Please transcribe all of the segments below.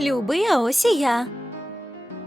Любий, а ось і я.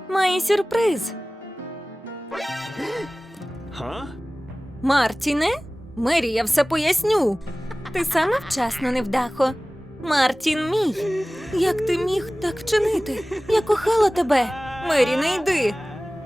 Маю сюрприз. Га? Мартіне? Мері, я все поясню. Ти саме вчасно невдахо. Мартін мій. Як ти міг так вчинити? Я кохала тебе. Мері, не йди.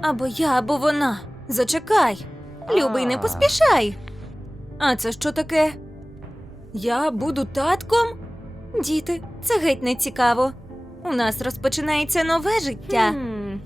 Або я, або вона. Зачекай. Любий, не поспішай. А це що таке? Я буду татком? Діти, це геть не цікаво. У нас розпочинається нове життя.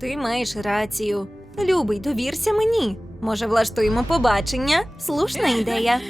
Ти маєш рацію. Любий, довірся мені. Може, влаштуємо побачення? Слушна ідея.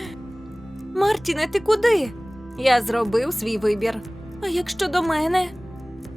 Мартіне, ти куди? Я зробив свій вибір. А як щодо мене?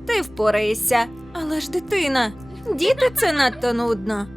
Ти впораєшся, але ж дитина. Діти це надто нудно.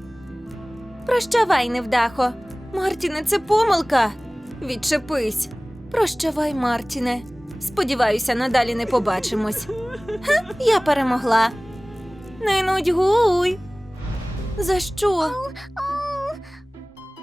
Прощавай, невдахо. Мартіне, це помилка. Відчепись. Прощавай, Мартіне. Сподіваюся, надалі не побачимось. Ха, я перемогла. Не нудьгуй. За що?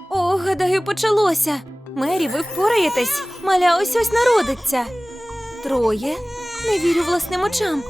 О, гадаю, почалося. Мері, ви впораєтесь. Маля ось ось народиться. Троє. Не вірю власним очам.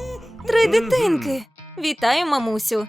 Три дитинки. Вітаю, мамусю.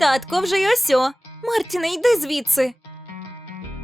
Татко вже й осьо. Мартіне, йди звідси.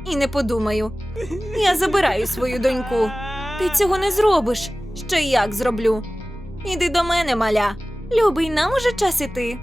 І не подумаю. Я забираю свою доньку. Ти цього не зробиш. Ще як зроблю. Іди до мене, маля. Любий, нам уже час іти.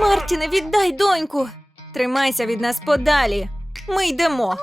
Мартіне, віддай доньку. Тримайся від нас подалі. Ми йдемо.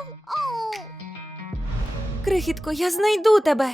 Крихітко, я знайду тебе.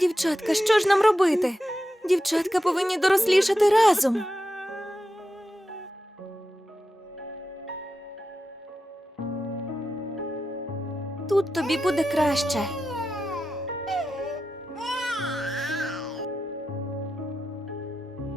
Дівчатка, що ж нам робити? Дівчатка повинні дорослішати разом. Тобі буде краще.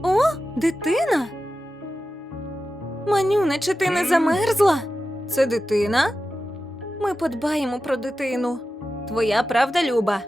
О, дитина. Манюне, чи ти не замерзла? Це дитина? Ми подбаємо про дитину. Твоя правда, Люба.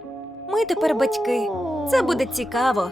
Ми тепер батьки. Це буде цікаво.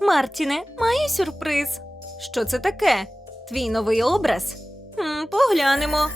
Мартіне, маю сюрприз. Що це таке? Твій новий образ? Поглянемо.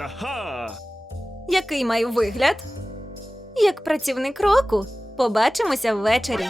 Ага! Який маю вигляд? Як працівник року. Побачимося ввечері.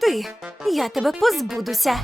Ти, я тебе позбудуся.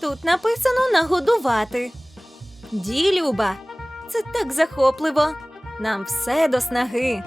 Тут написано нагодувати. Ді, Люба, це так захопливо. Нам все до снаги.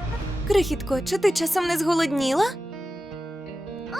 Крихітко, чи ти часом не зголодніла?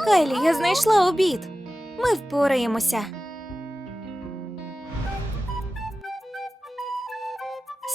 Кайлі, я знайшла обід. Ми впораємося.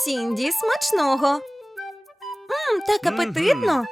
Сінді, смачного. Мм, так апетитно.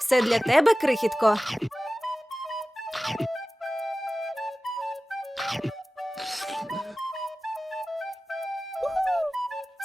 Все для тебе, крихітко.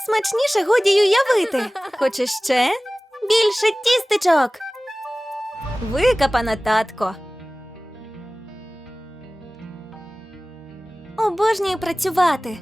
Смачніше годі й уявити. Хочеш ще? Більше тістечок. Викапана татко. Обожнюю працювати.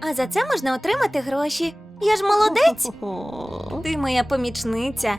А за це можна отримати гроші. Я ж молодець. Ти моя помічниця.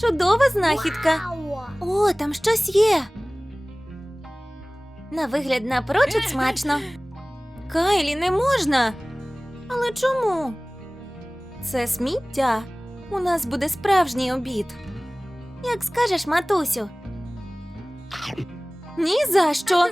Чудова знахідка. О, там щось є. На вигляд напрочуд смачно. Кайлі не можна. Але чому? Це сміття. У нас буде справжній обід. Як скажеш, матусю. Ні за що.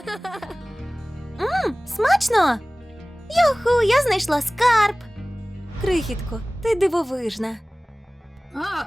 Мм, смачно. Юху, я знайшла скарб. Крихітко, ти дивовижна.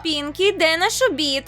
Пінкі, де наш обід?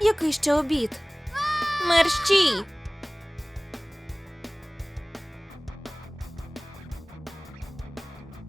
Який ще обід? Мерщій.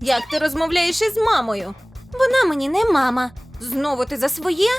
Як ти розмовляєш із мамою? Вона мені не мама. Знову ти за своє?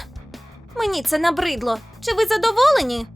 Мені це набридло. Чи ви задоволені?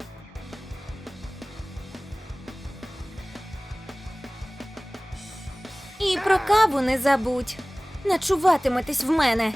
І про каву не забудь. Начуватиметесь в мене.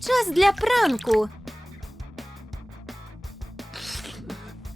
Час для пранку.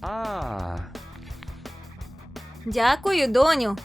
А. Дякую, доню.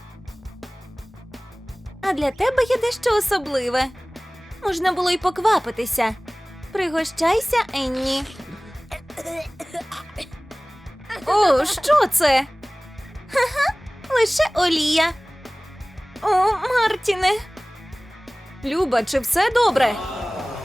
А для тебе є дещо особливе. Можна було й поквапитися. Пригощайся, Енні. О, що це? Ха-ха, лише олія. О, Мартіне. Люба, чи все добре?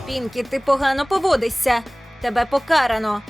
Пінкі, ти погано поводишся. Тебе покарано.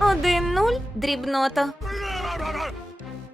Один нуль, дрібното.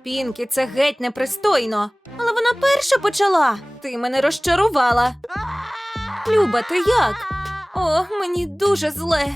Пінкі, це геть непристойно. Але вона перша почала. Ти мене розчарувала. Люба, ти як? О, мені дуже зле.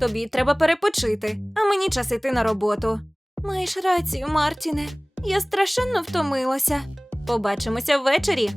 Тобі треба перепочити, а мені час іти на роботу. Маєш рацію, Мартіне. Я страшенно втомилася. Побачимося ввечері.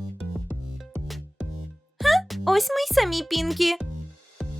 Ха, ось ми й самі пінкі.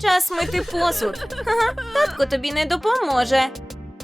Час мити посуд. Ха-ха, татко тобі не допоможе.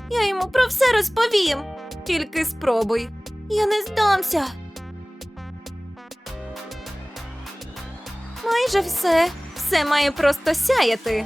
Я йому про все розповім. Тільки спробуй. Я не здамся. Майже все. Все має просто сяяти.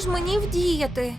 Ж мені вдіяти?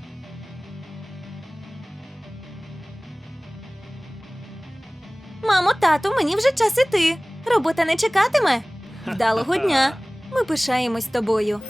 Мамо, тату, мені вже час іти. Робота не чекатиме. Вдалого дня. Ми пишаємось тобою.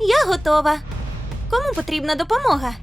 Я готова. Кому потрібна допомога?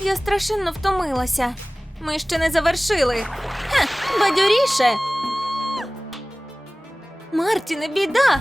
Я страшенно втомилася. Ми ще не завершили. Ха, бадьоріше. Мартіне, біда.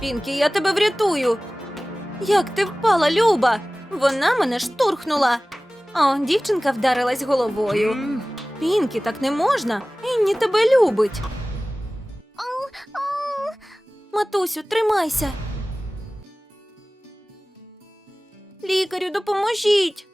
Пінкі, я тебе врятую. Як ти впала, Люба? Вона мене штурхнула. О, дівчинка вдарилась головою. Пінкі, так не можна. Інні тебе любить. Матусю, тримайся. Лікарю, допоможіть.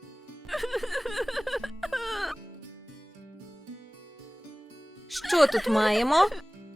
Що тут маємо?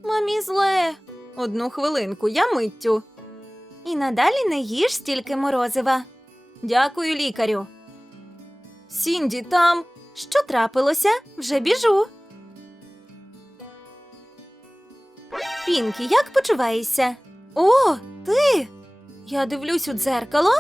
Мамі зле. Одну хвилинку, я миттю. І надалі не їж стільки морозива. Дякую, лікарю. Сінді там. Що трапилося? Вже біжу. Пінкі, як почуваєшся? О, ти. Я дивлюсь у дзеркало.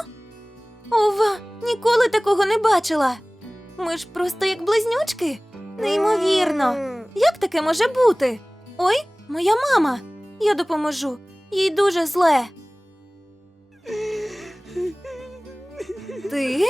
Ова, ніколи такого не бачила. Ми ж просто як близнючки. Неймовірно. Як таке може бути? Ой, моя мама. Я допоможу. Їй дуже зле. Ти?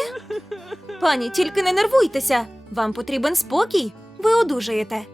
Пані, тільки не нервуйтеся. Вам потрібен спокій. Ви одужаєте.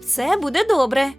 Все буде добре.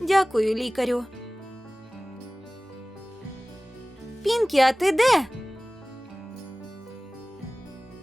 Дякую, лікарю. Пінкі, а ти де?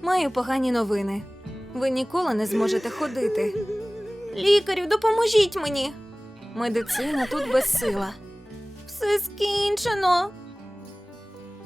Маю погані новини. Ви ніколи не зможете ходити. Лікарю, допоможіть мені. Медицина тут безсила. Все скінчено.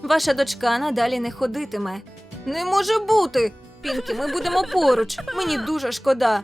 Ваша дочка надалі не ходитиме. Не може бути. Пінкі, ми будемо поруч. Мені дуже шкода.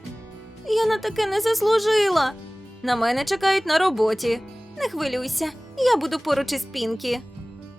Я на таке не заслужила. На мене чекають на роботі. Не хвилюйся, я буду поруч із Пінкі.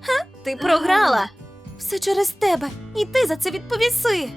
Ха, ти програла. Все через тебе, і ти за це відповіси.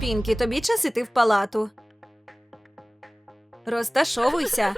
Пінкі, тобі час іти в палату. Розташовуйся.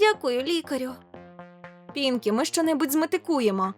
Дякую, лікарю. Пінкі, ми щонебудь зметикуємо.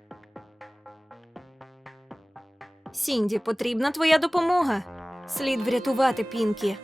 Сінді, потрібна твоя допомога. Слід врятувати Пінкі.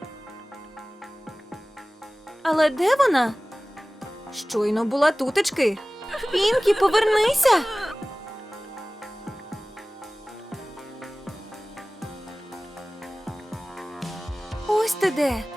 Але де вона? Щойно була тутечки. Пінкі, повернися. Ось ти де.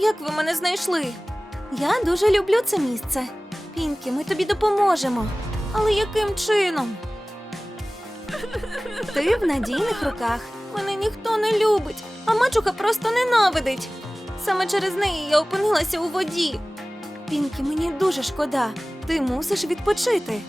Як ви мене знайшли? Я дуже люблю це місце. Пінкі, ми тобі допоможемо. Але яким чином? Ти в надійних руках. Мене ніхто не любить, а мачуха просто ненавидить. Саме через неї я опинилася у воді. Пінкі, мені дуже шкода. Ти мусиш відпочити.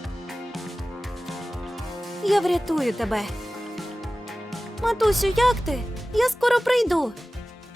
Я врятую тебе. Матусю, як ти? Я скоро прийду.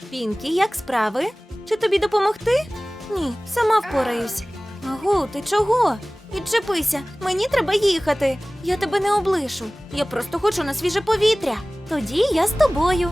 Пінкі, як справи? Чи тобі допомогти? Ні, сама впораюсь. Агу, ти чого? Відчепися, мені треба їхати. Я тебе не облишу. Я просто хочу на свіже повітря. Тоді я з тобою.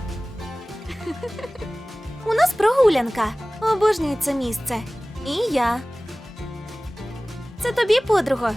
У нас прогулянка. Обожнюю це місце. І я. Це тобі, подруга.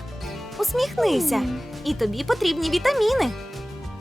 Усміхнися. І тобі потрібні вітаміни.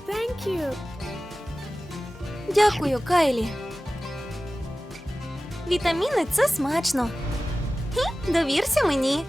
Thank you. Дякую, Кайлі. Вітаміни це смачно. Хі, довірся мені.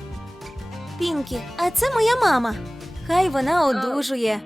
Пінкі, а це моя мама. Хай вона одужує.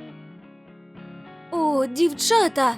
О, дівчата.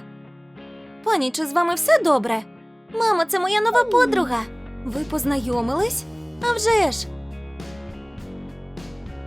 Пані, чи з вами все добре? Мамо, це моя нова подруга. Ви познайомились? А вже ж.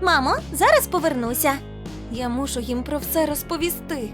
Мамо, зараз повернуся. Я мушу їм про все розповісти.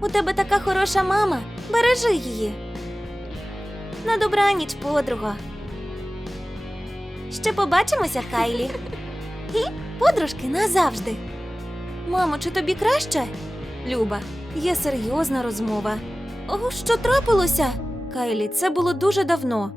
У тебе така хороша мама. Бережи її. На добраніч, подруга. Ще побачимося, Кайлі. І подружки назавжди. Мамо, чи тобі краще? Люба, є серйозна розмова. О, що трапилося? Кайлі, це було дуже давно.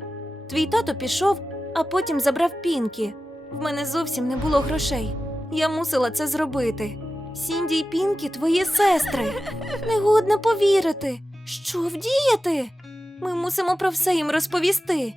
Твій тато пішов, а потім забрав пінкі. В мене зовсім не було грошей. Я мусила це зробити. Сінді й Пінкі твої сестри. Негодно повірити. Що вдіяти? Ми мусимо про все їм розповісти.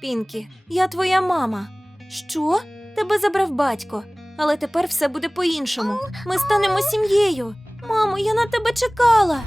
Пінкі, я твоя мама. Що? Тебе забрав батько, але тепер все буде по-іншому. Ми станемо сім'єю. Мамо, я на тебе чекала.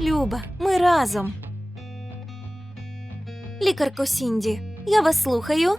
Люба, ми разом. Лікарко Сінді, я вас слухаю.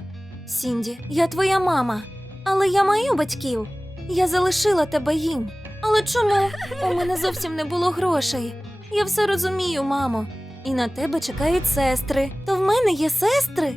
Сінді, я твоя мама, але я маю батьків. Я залишила тебе їм. Але чому? У мене зовсім не було грошей. Я все розумію, мамо. І на тебе чекають сестри. То в мене є сестри.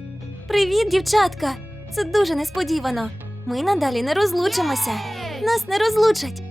Привіт, дівчатка! Це дуже несподівано. Ми надалі не розлучимося. Нас не розлучать.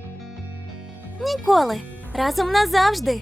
Ніколи. Разом назавжди.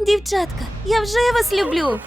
Дівчатка, я вже вас люблю.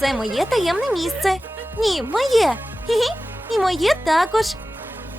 Це моє таємне місце. Ні, моє. Хі-хі. І моє також.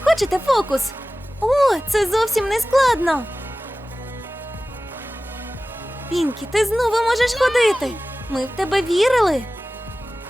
Хочете фокус? О, це зовсім не складно. Пінкі, ти знову можеш ходити. Ми в тебе вірили.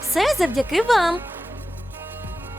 Все завдяки вам.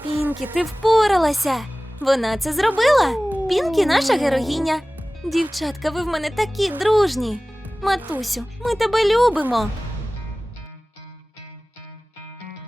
Пінкі, ти впоралася. Вона це зробила. Пінкі наша героїня. Дівчатка, ви в мене такі дружні. Матусю, ми тебе любимо.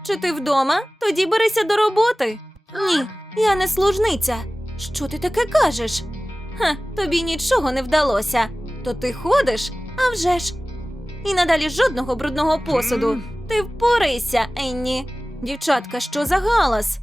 Чи ти вдома? Тоді берися до роботи. Ні, я не служниця. Що ти таке кажеш? Ха, тобі нічого не вдалося. То ти ходиш, а вже ж. І надалі жодного брудного посуду. Ти впорайся, Енні. Дівчатка, що за галас?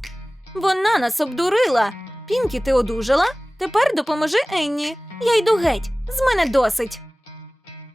Вона нас обдурила. Пінкі, ти одужала? Тепер допоможи Енні. Я йду геть. З мене досить.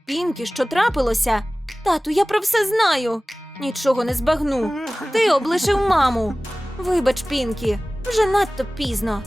Пінкі, що трапилося? Тату, я про все знаю. Нічого не збагну. Ти облишив маму. Вибач, Пінкі, вже надто пізно.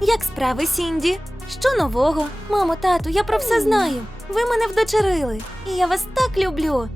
Як справи, Сінді? Що нового? Мамо, тату, я про все знаю. Ви мене вдочерили, і я вас так люблю.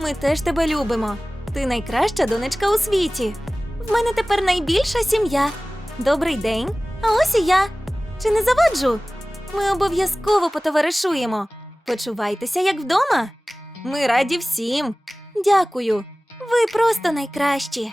Ми теж тебе любимо. Ти найкраща донечка у світі. В мене тепер найбільша сім'я. Добрий день. А ось і я. Чи не заваджу? Ми обов'язково потоваришуємо. Почувайтеся як вдома. Ми раді всім. Дякую. Ви просто найкращі.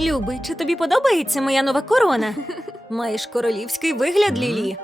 Любий, чи тобі подобається моя нова корона? Маєш королівський вигляд, Лілі.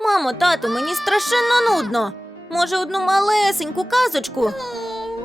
Мамо, тату, мені страшенно нудно. Може, одну малесеньку казочку?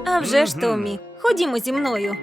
А вже ж, Томі, ходімо зі мною.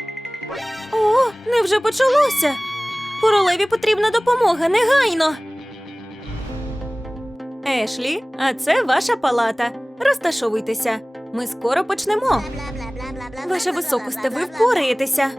О, невже почалося? Королеві потрібна допомога негайно. Ешлі, а це ваша палата. Розташовуйтеся. Ми скоро почнемо. Ваша високосте, ви впораєтеся.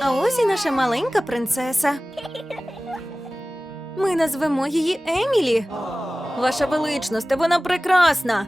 А ось і наша маленька принцеса. Ми назвемо її Емілі. Ваша величність, вона прекрасна.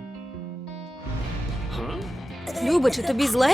Любиче, тобі зле?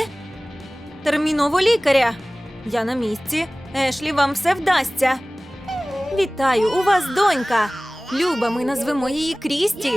Терміново лікаря. Я на місці. Ешлі, вам все вдасться. Вітаю, у вас донька. Люба, ми назвемо її Крісті.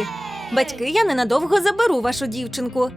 Батьки, я ненадовго заберу вашу дівчинку.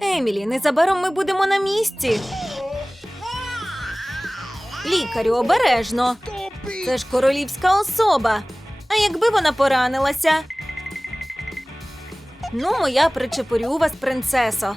Емілі, незабаром ми будемо на місці. Лікарю, обережно. Це ж королівська особа. А якби вона поранилася? Ну, я причепурю вас, принцесо.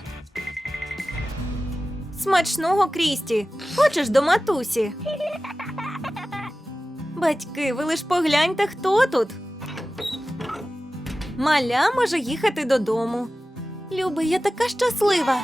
Смачного Крісті. Хочеш до матусі? Батьки, ви лиш погляньте, хто тут. Маля може їхати додому. Люби, я така щаслива.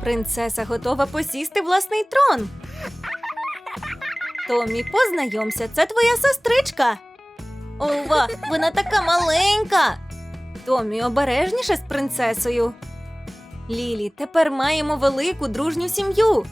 Принцеса готова посісти власний трон. Томі, познайомся, це твоя сестричка. Ова, вона така маленька. Томі, обережніше з принцесою. Лілі, тепер маємо велику дружню сім'ю.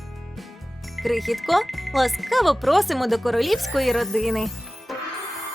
Крихітко, ласкаво просимо до королівської родини.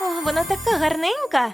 О, вона така гарненька.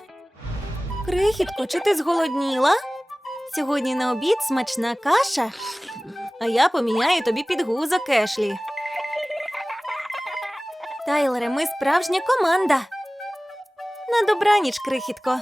Крихітко, чи ти зголодніла? Сьогодні на обід смачна каша. А я поміняю тобі підгузок Ешлі. Тайлере, ми справжня команда. На добраніч, крихітко.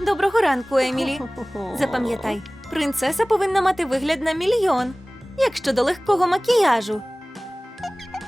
Доброго ранку, Емілі. Запам'ятай, принцеса повинна мати вигляд на мільйон, як щодо легкого макіяжу.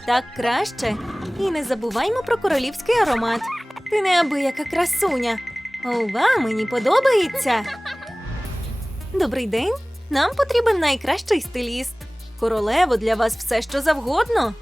Так краще. І не забуваймо про королівський аромат. Ти неабияка красуня. Ова, мені подобається. Добрий день. Нам потрібен найкращий стиліст. Королево для вас все, що завгодно.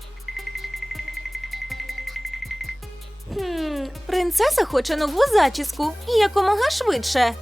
Принцеса хоче нову зачіску і якомога швидше.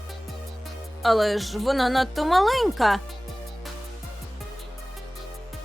Але ж вона надто маленька.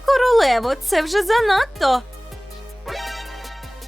Королево, це вже занадто.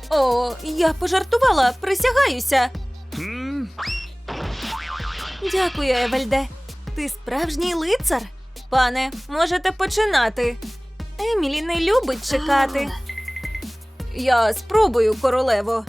О, я пожартувала, присягаюся. Дякую, Евельде. Ти справжній лицар. Пане, можете починати. Емілі не любить чекати. Я спробую, королево.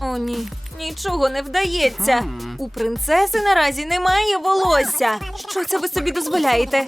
О, ні, нічого не вдається. У принцеси наразі немає волосся. Що це ви собі дозволяєте?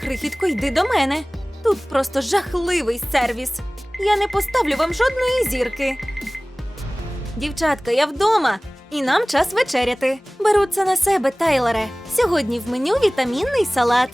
Крихітко, йди до мене. Тут просто жахливий сервіс. Я не поставлю вам жодної зірки. Дівчатка, я вдома, і нам час вечеряти. Беру це на себе, Тайлере. Сьогодні в меню вітамінний салат.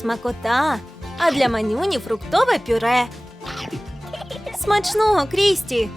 Смакота. А для манюні фруктове пюре. Смачного, Крісті!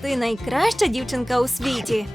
Ти найкраща дівчинка у світі.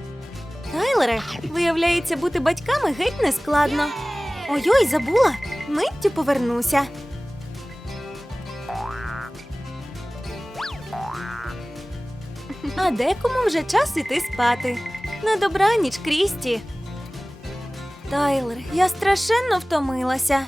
Тайлере, виявляється, бути батьками геть не складно. Ой-ой, забула. Миттю повернуся. А декому вже час іти спати. На добраніч, Крісті. Тайлер, я страшенно втомилася.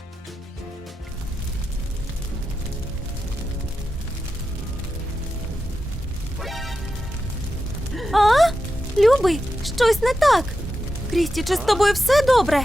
Любий, щось не так. Крісті, чи з тобою все добре?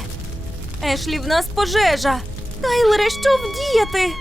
Ешлі, в нас пожежа. Тайлере, що вдіяти?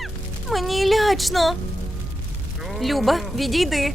Мені лячно. Люба, відійди.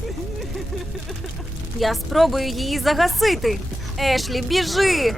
Я спробую її загасити. Ешлі, біжи.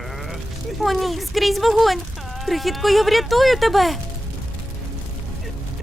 О, ні, скрізь вогонь. Крихітко, я врятую тебе.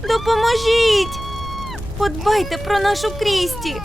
Допоможіть. Подбайте про нашу Крісті.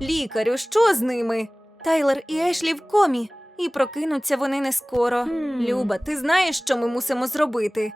Лікарю, що з ними? Тайлер і Ешлі в комі, і прокинуться вони не скоро. Люба, ти знаєш, що ми мусимо зробити?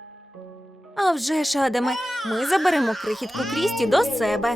А вже ж, Адаме, ми заберемо крихітку Крісті до себе.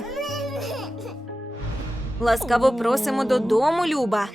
Ласкаво просимо додому, Люба.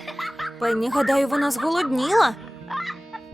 Пенні, гадаю, вона зголодніла.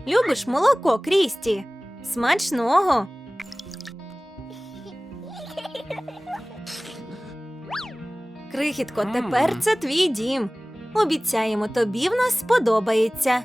Любиш молоко, Крісті? Смачного. Крихітко, тепер це твій дім. Обіцяємо, тобі в нас сподобається.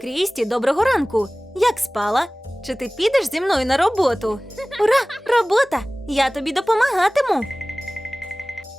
Крісті, доброго ранку. Як спала? Чи ти підеш зі мною на роботу? Ура! Робота! Я тобі допомагатиму.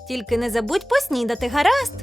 Тільки не забудь поснідати, гаразд.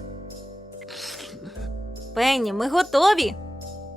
Пенні, ми готові.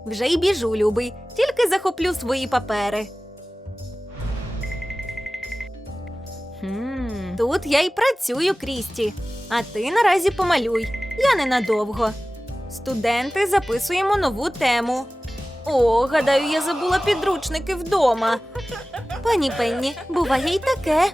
Вже й біжу, любий, тільки захоплю свої папери. Тут я й працюю, Крісті. А ти наразі помалюй. Я ненадовго. Студенти записуємо нову тему. О, гадаю, я забула підручники вдома. Пані Пенні, буває й таке.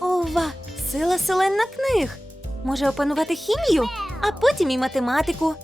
Ова, сила селена книг. Може опанувати хімію, а потім і математику.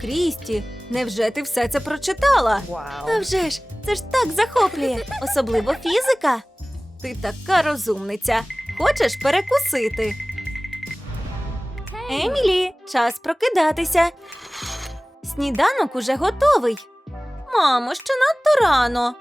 Крісті, невже ти все це прочитала? А вже ж, це ж так захоплює, особливо фізика. Ти така розумниця. Хочеш перекусити? Емілі, час прокидатися. Сніданок уже готовий. Мамо, ще надто рано.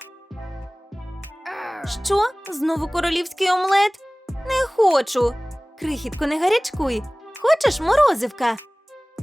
Що? Знову королівський омлет? Не хочу. Крихітко, не гарячкуй. Хочеш морозивка?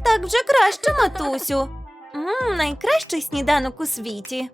Так вже краще, матусю. Мм, найкращий сніданок у світі.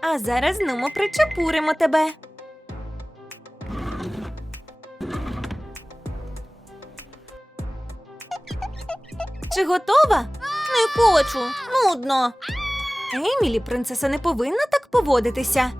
А зараз ну ми причепуримо тебе. Чи готова? Не хочу. Нудно. Емілі, принцеса не повинна так поводитися.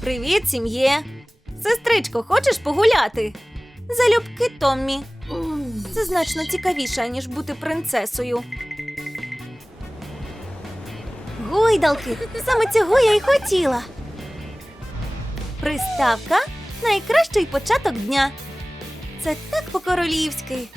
Привіт, сім'є. Сестричко, хочеш погуляти? Залюбки Томмі. Це значно цікавіше, ніж бути принцесою. Гойдалки, саме цього я й хотіла. Приставка найкращий початок дня. Це так по-королівськи.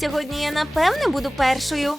Сьогодні я напевне буду першою.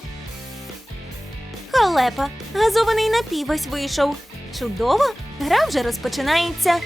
Халепа, газований напій весь вийшов. Чудово, гра вже розпочинається.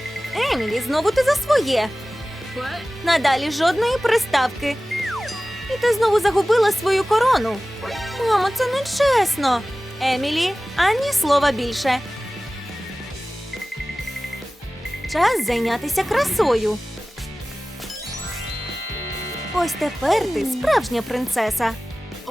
Емілі, знову ти за своє. Надалі жодної приставки. І ти знову загубила свою корону. Мамо, це не чесно. Емілі, ані слова більше. Час зайнятися красою. Ось тепер ти справжня принцеса.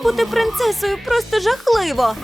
Бути принцесою просто жахливо.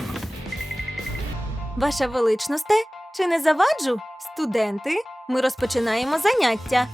Ваша величносте, чи не заваджу? Студенти, ми розпочинаємо заняття.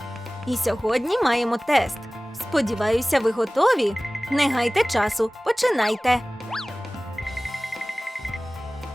І сьогодні маємо тест. Сподіваюся, ви готові. Не гайте часу, починайте.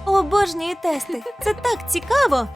Обожнюю тести. Це так цікаво.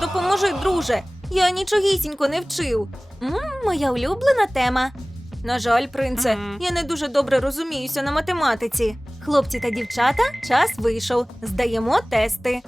Допоможи, друже. Я нічогісінько не вчив. м моя улюблена тема. На жаль, принце, я не дуже добре розуміюся на математиці. Хлопці та дівчата, час вийшов. Здаємо тести.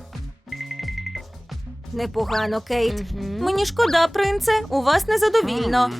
Непогано, Кейт. Мені шкода, принце, у вас незадовільно.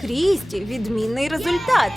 Крісті, відмінний результат.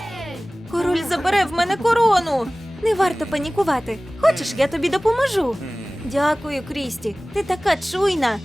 Король забере в мене корону. Не варто панікувати. Хочеш, я тобі допоможу. Дякую, Крісті. Ти така чуйна.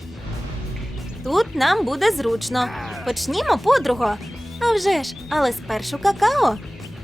Тут нам буде зручно. Почнімо, подруго. А вже ж, але спершу какао.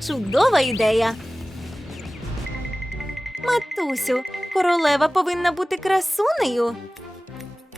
Чудова ідея. Матусю, королева повинна бути красунею.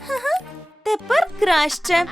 Ага, тепер краще.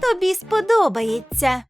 Тобі сподобається.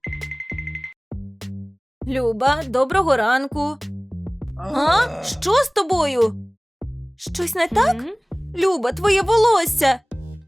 Люба, доброго ранку. А? Що з тобою? Щось не так? Люба, твоє волосся.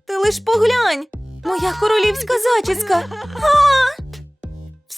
Ти лиш поглянь. Моя королівська зачіска. А!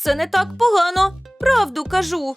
Все не так погано. Правду кажу.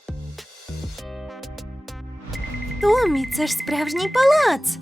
Томі, це ж справжній палац.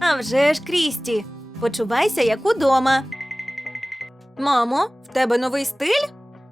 А вже ж, Крісті, почувайся як удома. Мамо, в тебе новий стиль?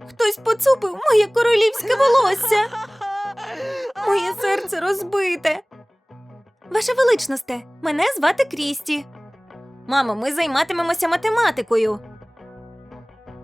Хтось поцупив моє королівське волосся. Моє серце розбите. Ваша величносте, мене звати Крісті. Мамо, ми займатимемося математикою.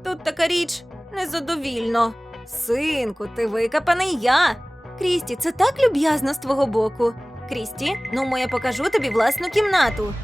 Тут така річ незадовільно. Синку, ти викопаний я. Крісті, це так люб'язно з твого боку. Крісті, ну я покажу тобі власну кімнату.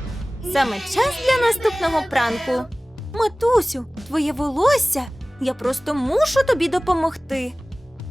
Саме час для наступного пранку. Матусю, твоє волосся. Я просто мушу тобі допомогти.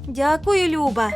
Дякую, Люба.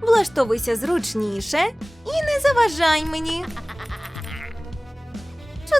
Влаштовуйся зручніше і не заважай мені.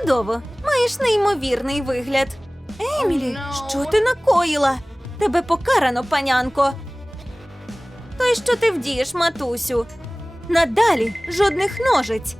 Чудово, маєш неймовірний вигляд. Емілі, що ти накоїла? Тебе покарано, панянко. То й що ти вдієш, матусю? Надалі жодних ножиць.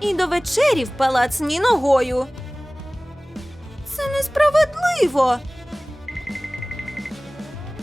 І до вечері в палац ні ногою. Це несправедливо.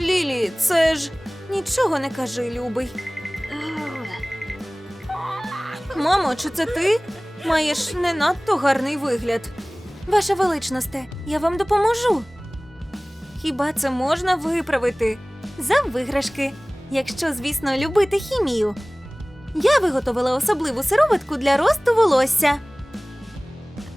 Лілі, це ж нічого не кажи, любий. Мамо, чи це ти? Маєш не надто гарний вигляд. Ваша величносте, я вам допоможу. Хіба це можна виправити? За виграшки, якщо, звісно, любити хімію. Я виготовила особливу сироватку для росту волосся.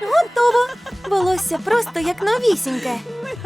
Готово! Волосся просто як новісіньке.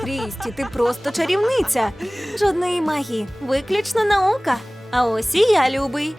Крісті, ти просто чарівниця. Жодної магії, виключно наука. А ось і я любий.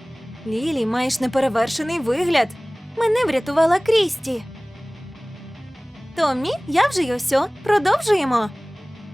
Лілі, маєш неперевершений вигляд. Мене врятувала Крісті. Томмі, я вже й осьо. Продовжуємо.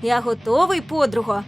Я готовий, подруго.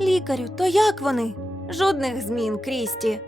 Лікарю, то як вони? Жодних змін, Крісті.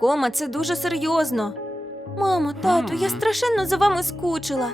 Кома, це дуже серйозно. Мамо, тату, я страшенно за вами скучила.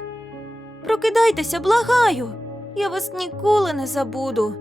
Прокидайтеся, благаю. Я вас ніколи не забуду.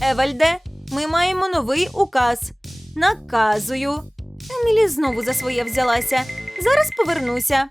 Евальде, ми маємо новий указ. Наказую. Емілі знову за своє взялася. Зараз повернуся.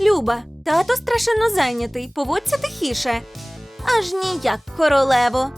Люба, тато страшенно зайнятий. Поводься тихіше. Аж ніяк, королево.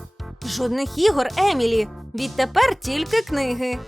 Жодних ігор, Емілі. Відтепер тільки книги.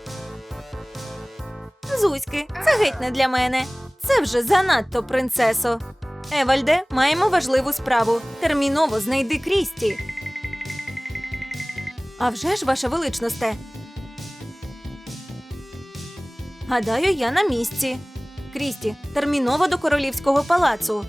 Зузьки, це геть не для мене. Це вже занадто, принцесо. Евальде, маємо важливу справу. Терміново знайди Крісті. А вже ж, ваша величносте. Гадаю, я на місці. Крісті, терміново до королівського палацу.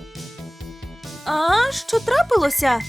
А що трапилося?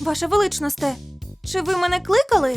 Ваша величносте, чи ви мене кликали?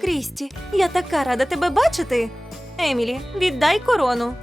Крісті, я така рада тебе бачити. Емілі, віддай корону.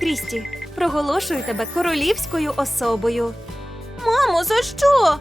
Крісті, проголошую тебе королівською особою. Мамо, за що?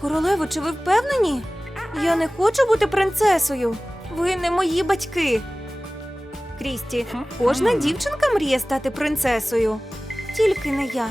Королево, чи ви впевнені? Я не хочу бути принцесою. Ви не мої батьки. Крісті, кожна дівчинка мріє стати принцесою. Тільки не я.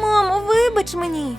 Мамо, вибач мені.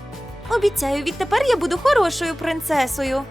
Обіцяю, відтепер я буду хорошою принцесою.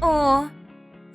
О,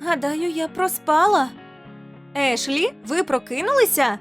гадаю, я проспала. Ешлі, ви прокинулися?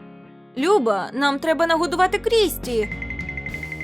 Люба, нам треба нагодувати Крісті.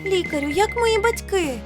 Лікарю, як мої батьки?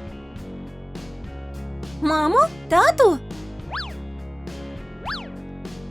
Мамо, тату?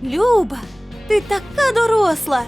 Люба, ти така доросла.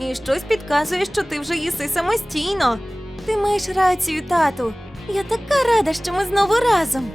І щось підказує, що ти вже їси самостійно. Ти маєш рацію, тату. Я така рада, що ми знову разом.